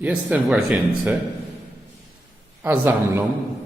Jestem w łazience, a za mną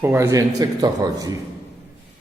po łazience kto chodzi?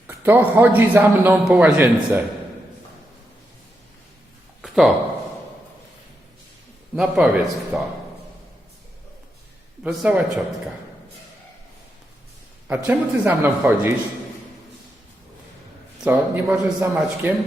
Kto chodzi za mną po łazience? Kto? No powiedz kto. Wesoła ciotka. A czemu ty za mną chodzisz? Co, nie możesz za Maćkiem?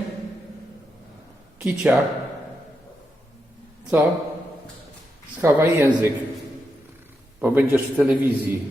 Kicia. Co? Schowaj język, bo będziesz w telewizji.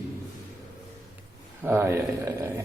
Ajajaj.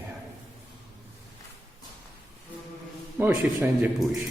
Musi wszędzie pójść.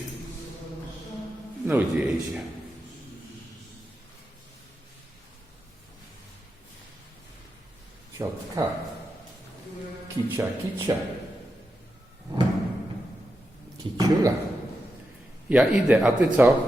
Nudzi jej się. Ciotka. Kicia, kicia. Kiciula. Ja idę, a ty co?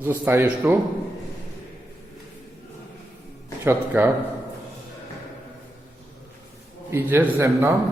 Zostajesz tu? Ciotka. Idziesz ze mną?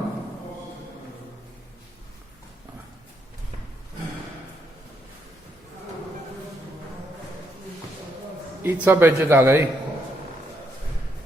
I co będzie dalej?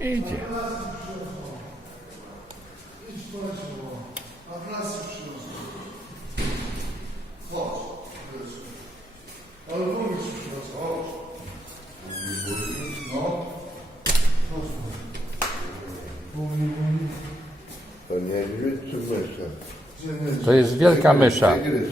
Idzie. To jest wielka mysza. Tygrys.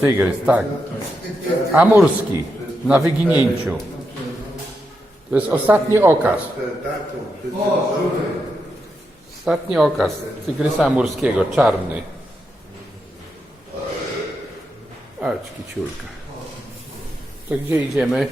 Tygrys, tak. Amurski na wyginięciu. To jest ostatni okaz. Ostatni okaz tygrysa amurskiego, czarny. Chodź, kiciulka. To gdzie idziemy?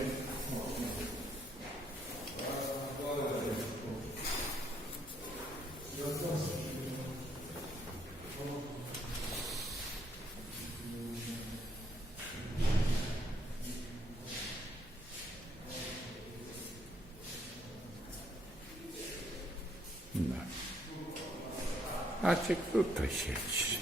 Maciek tutaj siedzi.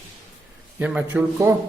Nie Maciulku?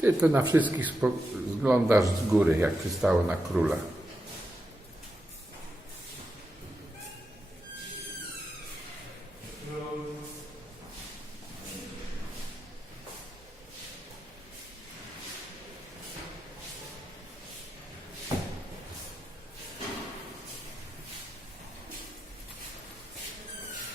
Ty to na wszystkich spo- zglądasz z góry, jak przystało na króla.